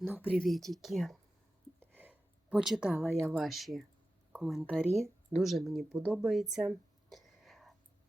Ну, привітики. Почитала я ваші коментарі. Дуже мені подобається.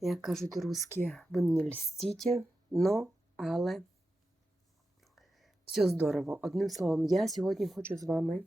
Як кажуть русські, ви мені льстите, но, але все здорово. Одним словом, я сьогодні хочу з вами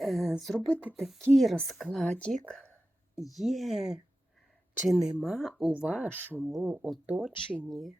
е, зробити такий розкладик. Є чи нема у вашому оточенні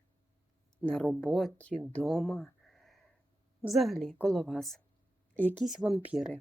на роботі, вдома, взагалі коло вас якісь вампіри.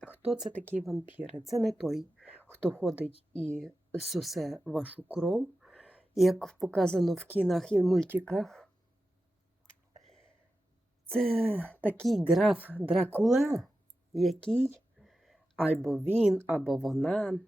Хто це такі вампіри? Це не той, хто ходить і сосе вашу кров, як показано в кінах і мультиках. Це такий граф Дракула, який або він, або вона.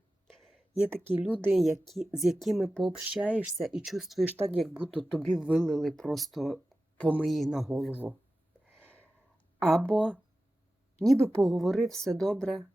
Є такі люди, які, з якими пообщаєшся і чувствуєш так, як будто тобі вилили просто помиї на голову. Або ніби поговорив все добре,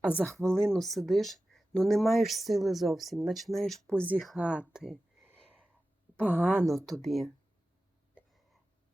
а за хвилину сидиш, ну не маєш сили зовсім, починаєш позіхати. Погано тобі.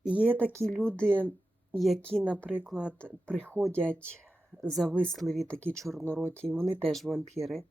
Є такі люди, які, наприклад, приходять зависливі, такі чорнороті, вони теж вампіри.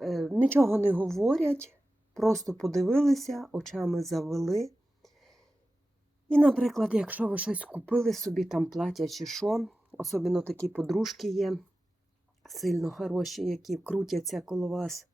Е, Нічого не говорять, просто подивилися, очами завели. І, наприклад, якщо ви щось купили собі, там плаття чи що, особливо такі подружки є, сильно хороші, які крутяться коло вас.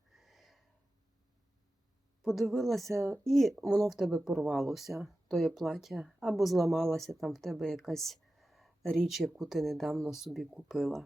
Подивилася, і воно в тебе порвалося, тоє плаття, або зламалася там в тебе якась річ, яку ти недавно собі купила.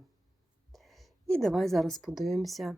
І давай зараз подивимося,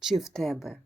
чи в тебе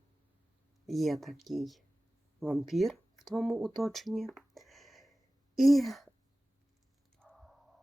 є такий вампір в твоєму оточенні, і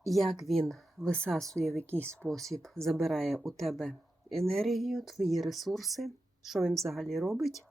як він висасує в якийсь спосіб, забирає у тебе енергію, твої ресурси, що він взагалі робить,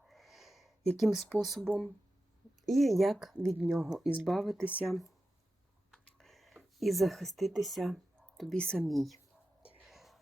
яким способом, і як від нього ізбавитися і захиститися тобі самій.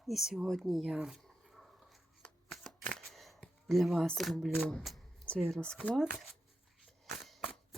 І сьогодні я для вас роблю цей розклад.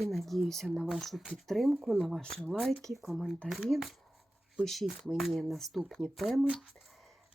І надіюся на вашу підтримку, на ваші лайки, коментарі. Пишіть мені наступні теми.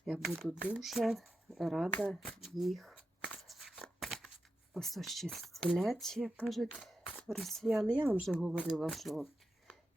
Я буду дуже рада їх осуществляти, як кажуть росіяни. Я вам вже говорила, що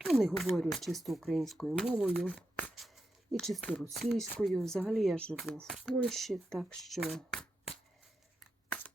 я не говорю чисто українською мовою і чисто російською. Взагалі я живу в Польщі, так що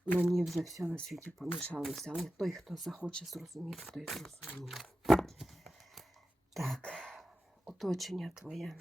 мені вже все на світі помішалося, але той, хто захоче зрозуміти, той зрозуміє. Так, оточення твоє.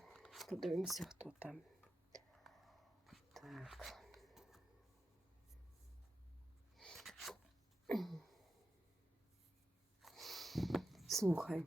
Подивимося, хто там. Так. Слухай.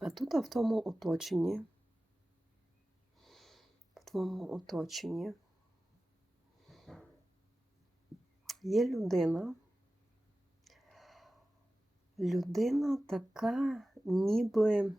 А тут а в тому оточенні, в твоєму оточенні є людина. Людина така, ніби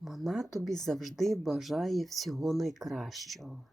вона тобі завжди бажає всього найкращого.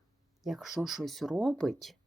Якщо щось робить,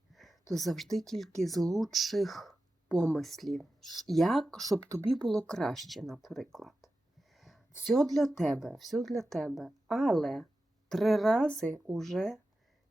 то завжди тільки з лучших помислів. Як, щоб тобі було краще, наприклад. Все для тебе, все для тебе. Але три рази уже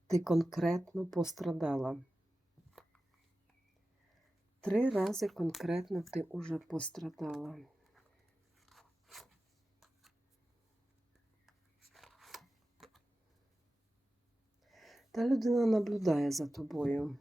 ти конкретно пострадала. Три рази конкретно ти уже пострадала. Та людина наблюдає за тобою.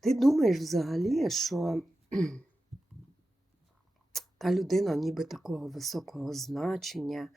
Ти думаєш взагалі, що та людина ніби такого високого значення,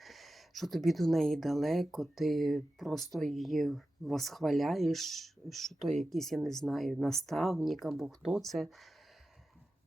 що тобі до неї далеко, ти просто її восхваляєш, що то якийсь, я не знаю, наставник або хто це.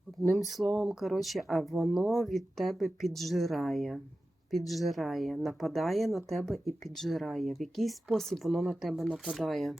Одним словом, коротше, а воно від тебе піджирає, піджирає, нападає на тебе і піджирає. В який спосіб воно на тебе нападає?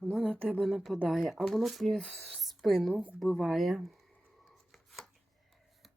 Воно на тебе нападає, а воно в спину вбиває.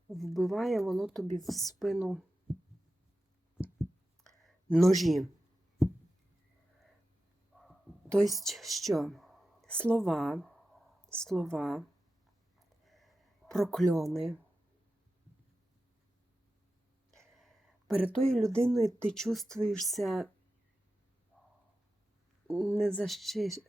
Вбиває воно тобі в спину ножі. Тобто, що? Слова, слова, прокльони, перед тою людиною ти чувствуєшся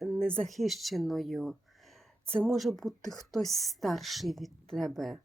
незахищеною. Це може бути хтось старший від тебе.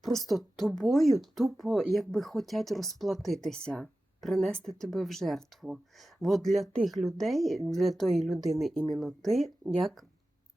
Просто тобою тупо якби хочуть розплатитися, принести тебе в жертву. Бо для тих людей, для тої людини іменно ти як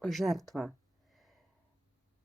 жертва.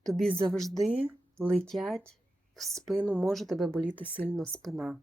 Тобі завжди летять в спину, може тебе боліти сильно спина.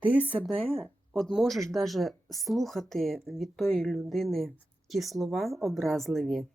Ти себе от можеш даже слухати від тої людини ті слова образливі.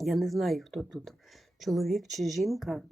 Я не знаю, хто тут, чоловік чи жінка,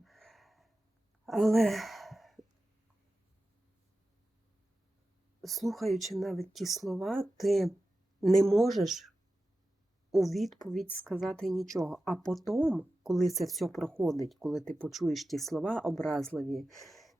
але слухаючи навіть ті слова, ти не можеш у відповідь сказати нічого. А потім, коли це все проходить, коли ти почуєш ті слова образливі,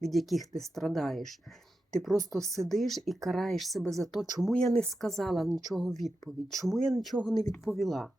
від яких ти страдаєш, ти просто сидиш і караєш себе за те, чому я не сказала нічого відповідь, чому я нічого не відповіла.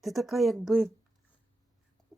Ти така, якби,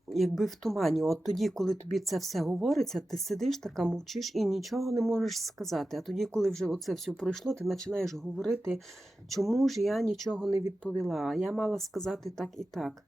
якби в тумані. От тоді, коли тобі це все говориться, ти сидиш така, мовчиш і нічого не можеш сказати. А тоді, коли вже оце все пройшло, ти починаєш говорити, чому ж я нічого не відповіла, а я мала сказати так і так.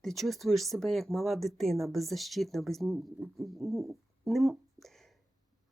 Ти чувствуєш себе як мала дитина, беззащитна, без... не,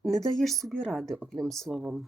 не даєш собі ради, одним словом.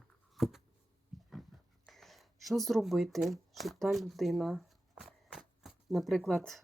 Що зробити, щоб та людина, наприклад,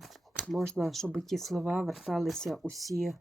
можна, щоб ті слова верталися усі,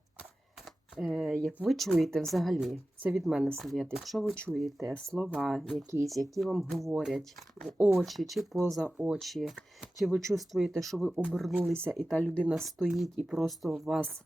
е, як ви чуєте взагалі, це від мене совет. Якщо ви чуєте слова якісь, які вам говорять в очі чи поза очі, чи ви чувствуєте, що ви обернулися, і та людина стоїть і просто вас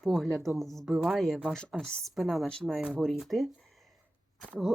поглядом вбиває, ваш аж спина починає горіти.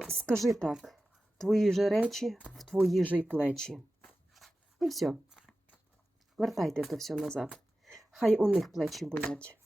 Скажи так: твої же речі в твої же й плечі. І все. Вертайте то все назад. Хай у них плечі болять.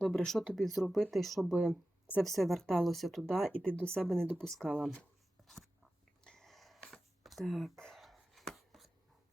Добре, що тобі зробити, щоб це все верталося туди і ти до себе не допускала? Так.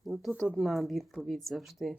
Ну тут одна відповідь завжди.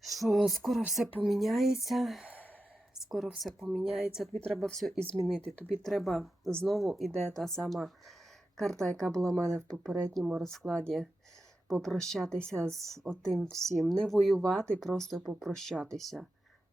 Що скоро все поміняється. Скоро все поміняється. Тобі треба все і змінити. Тобі треба знову іде та сама карта, яка була в мене в попередньому розкладі. Попрощатися з отим всім. Не воювати, просто попрощатися.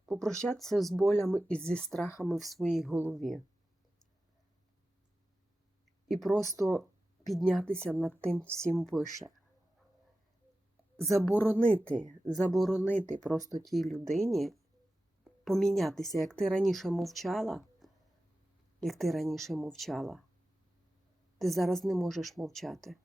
Попрощатися з болями і зі страхами в своїй голові. І просто піднятися над тим всім вище. Заборонити, заборонити просто тій людині помінятися, як ти раніше мовчала, як ти раніше мовчала. Ти зараз не можеш мовчати.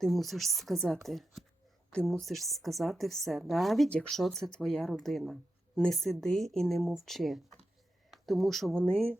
Ти мусиш сказати, ти мусиш сказати все, навіть якщо це твоя родина. Не сиди і не мовчи. Тому що вони,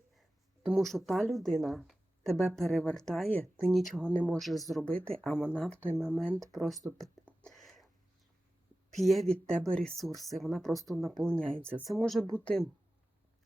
тому що та людина тебе перевертає, ти нічого не можеш зробити, а вона в той момент просто п'є від тебе ресурси, вона просто наповняється. Це може бути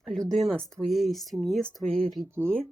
людина з твоєї сім'ї, з твоєї рідні,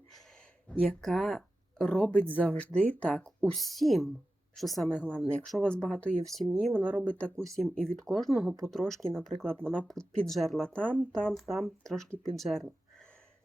яка робить завжди так усім. Що саме головне, якщо у вас багато є в сім'ї, вона робить так усім. І від кожного потрошки, наприклад, вона піджерла там, там, там, трошки піджерла.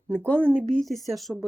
Ніколи не бійтеся, щоб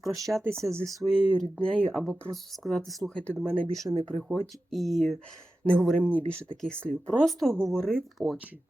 прощатися зі своєю ріднею, або просто сказати, слухайте, до мене більше не приходь і не говори мені більше таких слів. Просто говори в очі.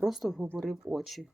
Просто говори в очі.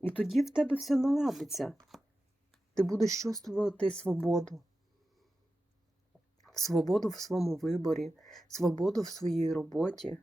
І тоді в тебе все наладиться. Ти будеш чувствувати свободу. Свободу в своєму виборі, свободу в своїй роботі.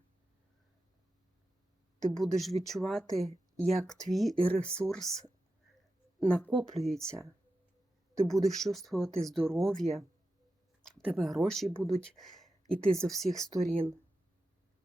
Ти будеш відчувати, як твій ресурс накоплюється. Ти будеш чувствувати здоров'я, тебе гроші будуть іти з усіх сторін.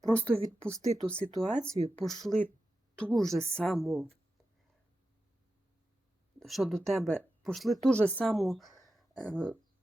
Просто відпусти ту ситуацію, пошли ту же саму, що до тебе, пошли ту же саму е,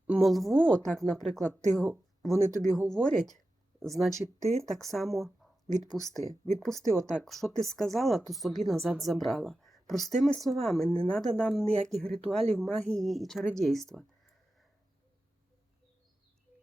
молву, отак, наприклад, ти, вони тобі говорять, значить, ти так само відпусти. Відпусти отак, що ти сказала, то собі назад забрала. Простими словами, не треба нам ніяких ритуалів, магії і чародійства.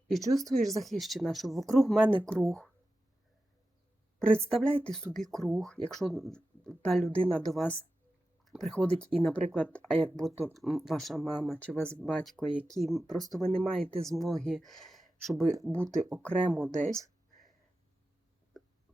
І чувствуєш захищена, що вокруг мене круг. Представляйте собі круг, якщо та людина до вас приходить і, наприклад, а як бото ваша мама чи ваш батько, які просто ви не маєте змоги, щоб бути окремо десь.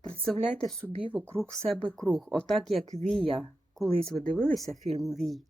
Представляйте собі вокруг себе круг. Отак, як Вія, колись ви дивилися фільм Вій,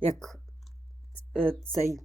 як е, цей,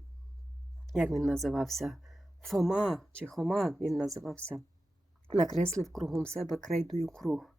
як він називався? Фома чи Хома він називався. Накреслив кругом себе крейдою круг.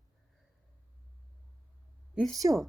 І все.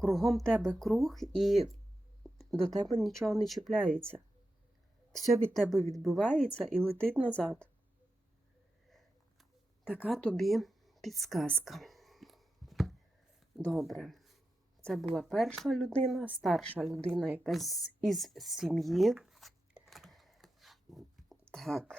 Кругом тебе круг, і до тебе нічого не чіпляється. Все від тебе відбивається і летить назад. Така тобі підсказка. Добре. Це була перша людина, старша людина, якась із сім'ї. Так.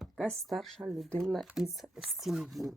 Якась старша людина із сім'ї.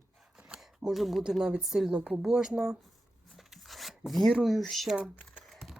Може бути навіть сильно побожна, віруюча,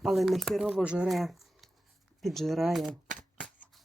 але не хірово жере, піджирає.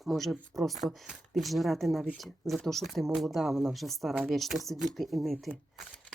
Може просто піджирати навіть за те, що ти молода, вона вже стара, вічно сидіти і нити.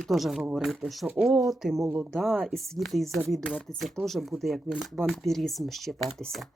І теж говорити, що о, ти молода, і сидіти і завідувати, це теж буде як вампіризм щитатися.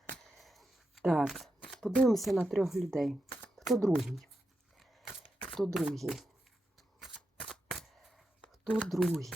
Так, подивимося на трьох людей. Хто другий? Хто другий? Хто другий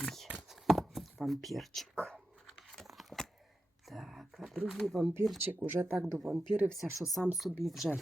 вампірчик? Другий вампірчик уже так довампірився, що сам собі вже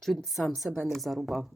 чуть сам себе не зарубав.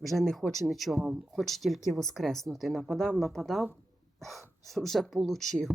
Вже не хоче нічого, хоче тільки воскреснути. Нападав, нападав, що вже получив.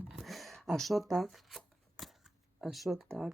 А що так? А що так?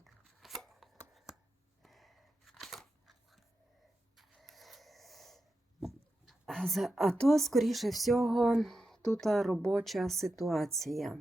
А то, скоріше всього, тут робоча ситуація.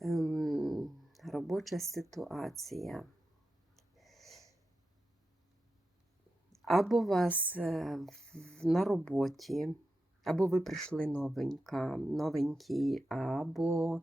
Ем, робоча ситуація. Або вас е, на роботі, або ви прийшли новенька, новенький, або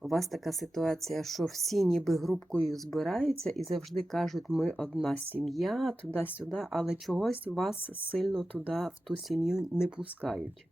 у вас така ситуація, що всі ніби групкою збираються і завжди кажуть, ми одна сім'я, туди-сюди, але чогось вас сильно туди, в ту сім'ю не пускають.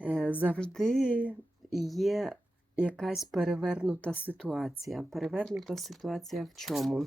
Е, Завжди є якась перевернута ситуація. Перевернута ситуація в чому?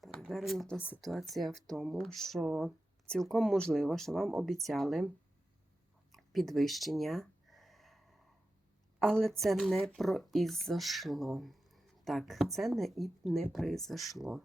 Перевернута ситуація в тому, що цілком можливо, що вам обіцяли підвищення, але це не произошло. Так, це не і не произошло.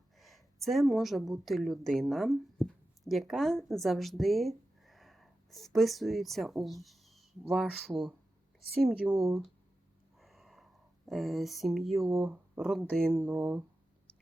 Це може бути людина, яка завжди вписується у вашу сім'ю, сім'ю, родину,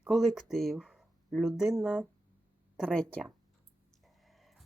колектив. Людина третя.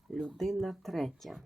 Людина третя.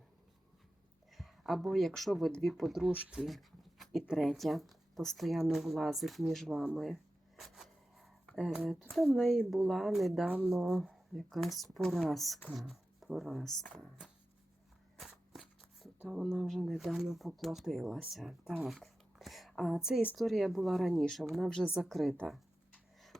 Або якщо ви дві подружки і третя постійно влазить між вами, е, там в неї була недавно якась поразка. Поразка. Тут вона вже недавно поплатилася. Так. А ця історія була раніше, вона вже закрита.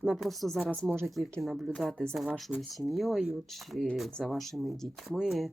Вона просто зараз може тільки наблюдати за вашою сім'єю чи за вашими дітьми.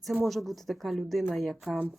Це, може бути така людина, яка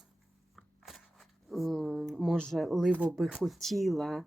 можливо би хотіла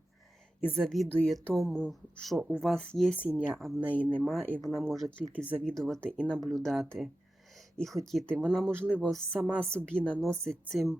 і завідує тому, що у вас є сім'я, а в неї нема, і вона може тільки завідувати і наблюдати, і хотіти. Вона, можливо, сама собі наносить цим.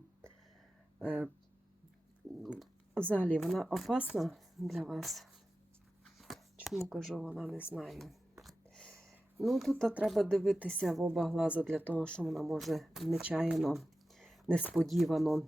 Взагалі, вона опасна для вас. Чому кажу, вона не знаю. Ну, тут треба дивитися в оба глаза для того, що вона може нечаянно, несподівано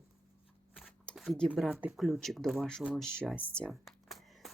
підібрати ключик до вашого щастя.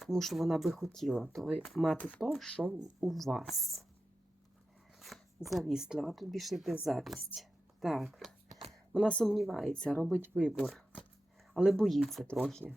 Тому що вона би хотіла то, мати то, що у вас. Завістлива, тут більше йде завість. Так. Вона сумнівається, робить вибор, але боїться трохи.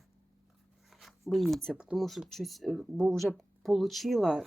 Боїться, тому що щось, е, бо вже получила,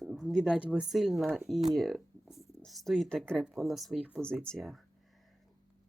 віддать ви сильна і стоїте крепко на своїх позиціях.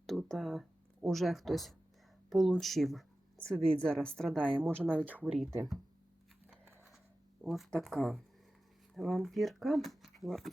Тут а, уже хтось получив. Сидить зараз, страдає, може навіть хворіти. От така. Вампірка.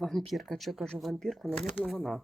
Вампірка, що кажу вампірка, навірно, вона.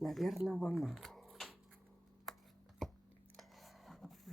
Навірно, вона.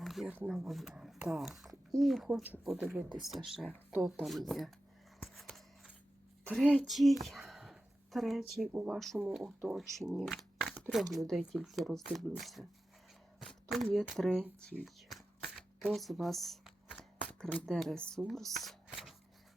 Навірно, вона. Так. І хочу подивитися ще, хто там є. Третій. Третій у вашому оточенні. Трьох людей тільки роздивлюся. Хто є третій? Хто з вас краде ресурс,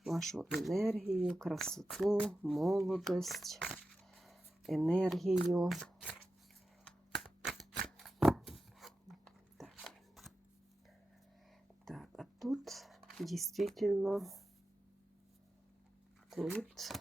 вашу енергію, красоту, молодость, енергію? Так. Так, а тут действительно тут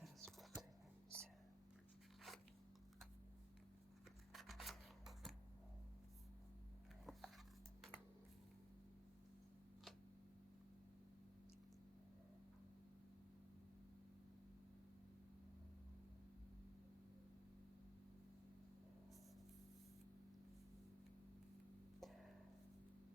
зараз подивимося.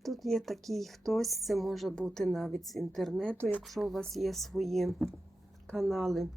Тут є такий хтось, це може бути навіть з інтернету, якщо у вас є свої канали.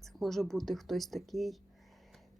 Це може бути хтось такий,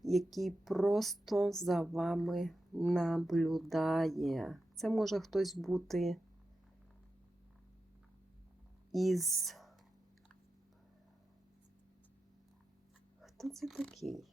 який просто за вами наблюдає. Це може хтось бути із. Хто це такий?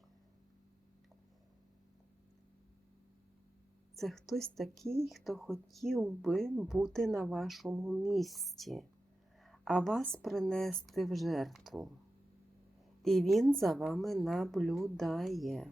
Це хтось такий, хто хотів би бути на вашому місці, а вас принести в жертву. І він за вами наблюдає.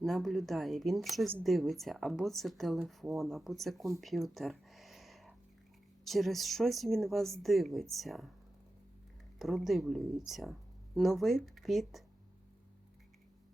Наблюдає, він щось дивиться, або це телефон, або це комп'ютер. Через щось він вас дивиться, продивлюється. Но ви під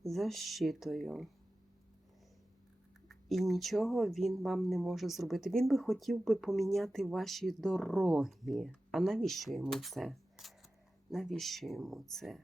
защитою і нічого він вам не може зробити. Він би хотів би поміняти ваші дороги. А навіщо йому це? Навіщо йому це?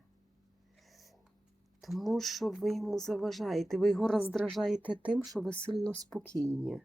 Тому що ви йому заважаєте, ви його роздражаєте тим, що ви сильно спокійні.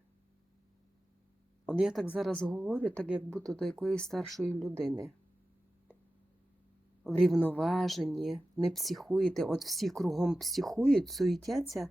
От я так зараз говорю, так як будто до якоїсь старшої людини. Врівноважені, не психуєте, от всі кругом психують, суетяться.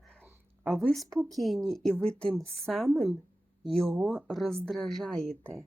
А ви спокійні, і ви тим самим його роздражаєте.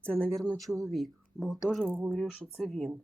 Це, навірно, чоловік, бо теж говорю, що це він.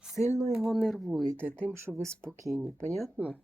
Сильно його нервуєте тим, що ви спокійні, понятно?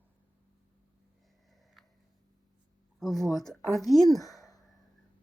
Вот. А він,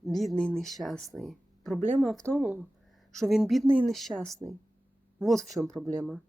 бідний нещасний. Проблема в тому, що він бідний і нещасний. Вот в чому проблема.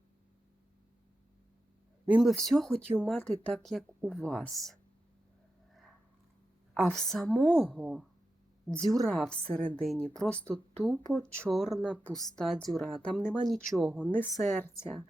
Він би все хотів мати так, як у вас. А в самого дзюра всередині, просто тупо чорна пуста дзюра. Там нема нічого, ні серця,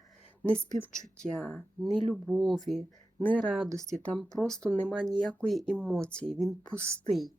ні співчуття, ні любові, ні радості. Там просто нема ніякої емоції. Він пустий.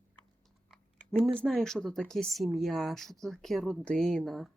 Він не знає, що то таке сім'я, що то таке родина.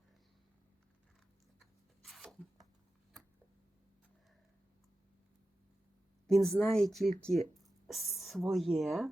Він знає тільки своє,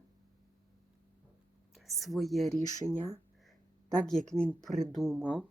своє рішення, так як він придумав,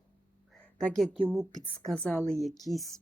так як йому підсказали якісь,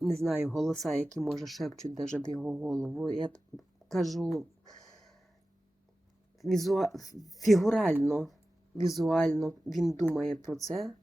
не знаю, голоса, які, може, шепчуть навіть в його голову. Я кажу візу... фігурально, візуально він думає про це.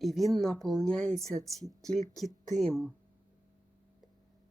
І він наповняється тільки тим.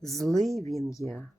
Злий він є.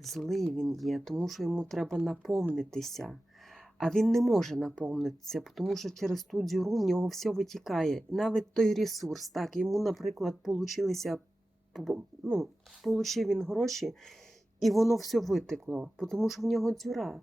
Злий він є, тому що йому треба наповнитися. А він не може наповнитися, тому що через ту дзюру в нього все витікає. Навіть той ресурс, так, йому, наприклад, получилися, ну, получив він гроші, і воно все витекло, тому що в нього дзюра.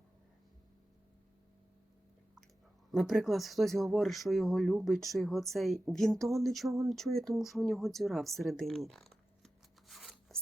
Наприклад, хтось говорить, що його любить, що його цей. Він того нічого не чує, тому що в нього дзюра всередині.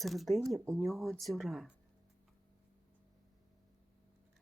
Всередині у нього дзюра.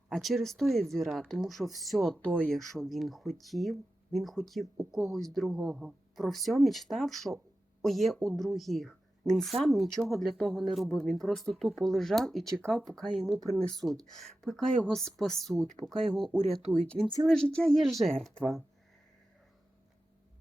А через то дзюра, тому що все тоє, що він хотів, він хотів у когось другого. Про все мечтав, що є у других. Він сам нічого для того не робив. Він просто тупо лежав і чекав, поки йому принесуть, поки його спасуть, поки його урятують. Він ціле життя є жертва.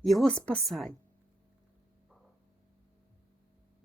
Його спасай.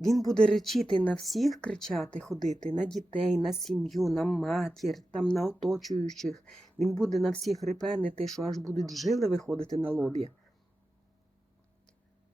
Він буде речити на всіх, кричати, ходити, на дітей, на сім'ю, на матір, там, на оточуючих. Він буде на всіх репенити, що аж будуть жили виходити на лобі.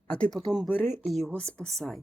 А ти потім бери і його спасай.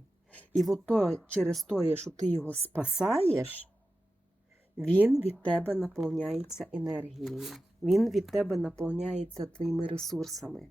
І от то, через те, що ти його спасаєш, він від тебе наповняється енергією. Він від тебе наповняється твоїми ресурсами.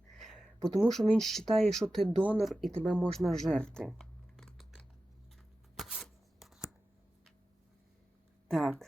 Тому що він вважає, що ти донор і тебе можна жерти. Так.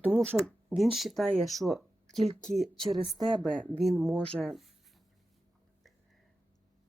Тому що він вважає, що тільки через тебе він може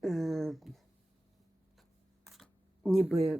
е, ніби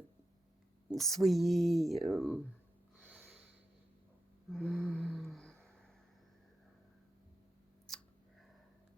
свої. м,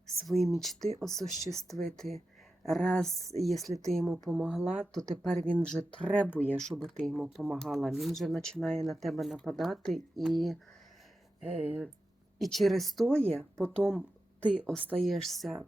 свої мечти осуществити. Раз, якщо ти йому помогла, то тепер він вже требує, щоб ти йому помагала. Він вже починає на тебе нападати, і, е, і через тоє потім ти остаєшся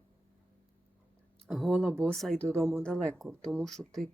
гола боса і додому далеко, тому що ти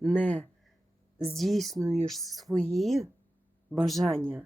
не здійснюєш свої бажання,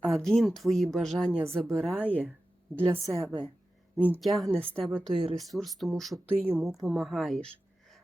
а він твої бажання забирає для себе. Він тягне з тебе той ресурс, тому що ти йому допомагаєш.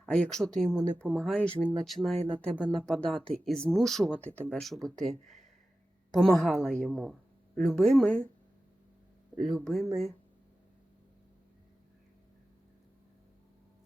А якщо ти йому не допомагаєш, він починає на тебе нападати і змушувати тебе, щоб ти помагала йому. Любими, любими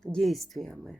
дійствиями,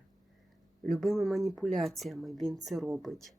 любими маніпуляціями він це робить.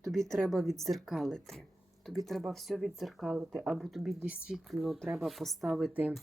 Тобі треба відзеркалити. Тобі треба все відзеркалити, або тобі дійсно треба поставити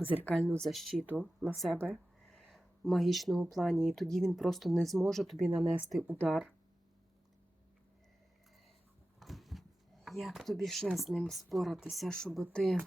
зеркальну защиту на себе в магічному плані, і тоді він просто не зможе тобі нанести удар. Як тобі ще з ним споратися, щоб ти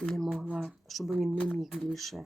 не могла, щоб він не міг більше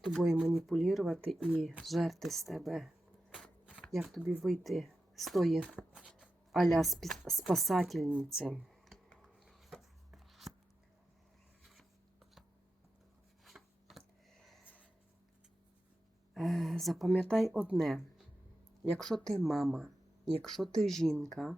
тобою маніпулювати і жерти з тебе? Як тобі вийти з тої а-ля спасательниці? Е, Запам'ятай одне: якщо ти мама, якщо ти жінка,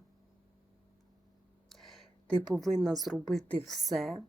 ти повинна зробити все.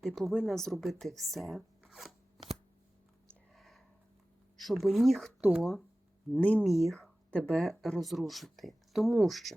Ти повинна зробити все, щоб ніхто не міг тебе розрушити. Тому що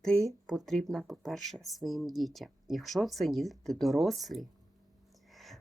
ти потрібна, по-перше, своїм дітям. Якщо це діти дорослі,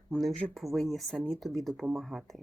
вони вже повинні самі тобі допомагати.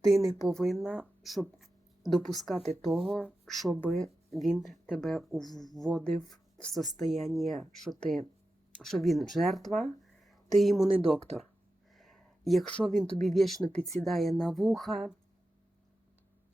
Ти не повинна щоб допускати того, щоб він тебе вводив в состояння, що, ти, що він жертва, ти йому не доктор. Якщо він тобі вічно підсідає на вуха,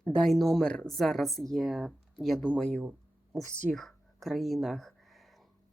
дай номер зараз є, я думаю, у всіх країнах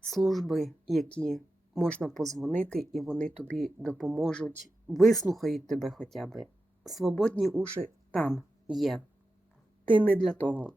служби, які можна позвонити, і вони тобі допоможуть, вислухають тебе хоча б. Свободні уші там є. Ти не для того.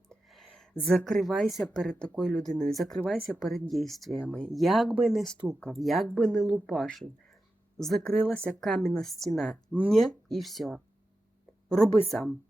Закривайся перед такою людиною, закривайся перед дійствиями. Як би не стукав, як би не лупашив, закрилася кам'яна стіна. Ні, і все. Роби сам.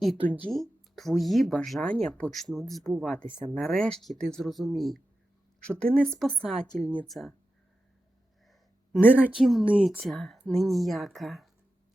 І тоді твої бажання почнуть збуватися. Нарешті ти зрозумій, що ти не спасательниця, не ратівниця, не ніяка.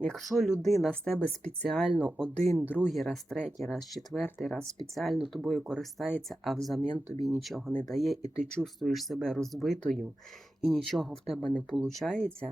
Якщо людина з тебе спеціально один, другий раз, третій раз, четвертий раз спеціально тобою користається, а взамін тобі нічого не дає, і ти чувствуєш себе розбитою, і нічого в тебе не виходить,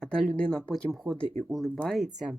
а та людина потім ходить і улибається,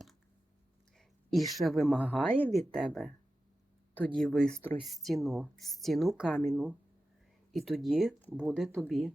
і ще вимагає від тебе, тоді виструй стіну, стіну каміну, і тоді буде тобі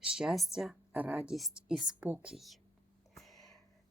щастя, радість і спокій.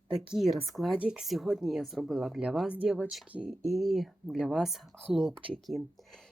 Такий розкладик сьогодні я зробила для вас, дівчатки, і для вас, хлопчики.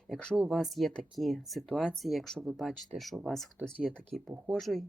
Якщо у вас є такі ситуації, якщо ви бачите, що у вас хтось є такий похожий,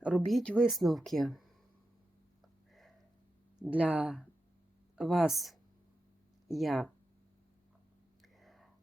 робіть висновки. Для вас я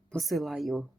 посилаю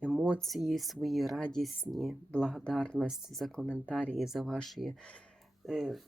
емоції свої радісні, благодарність за коментарі, за ваші. е,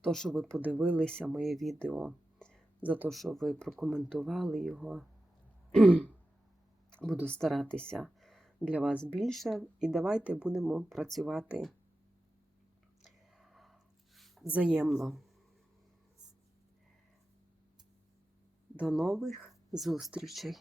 то, що ви подивилися моє відео, за те, що ви прокоментували його. Буду старатися для вас більше. І давайте будемо працювати взаємно. До нових зустрічей!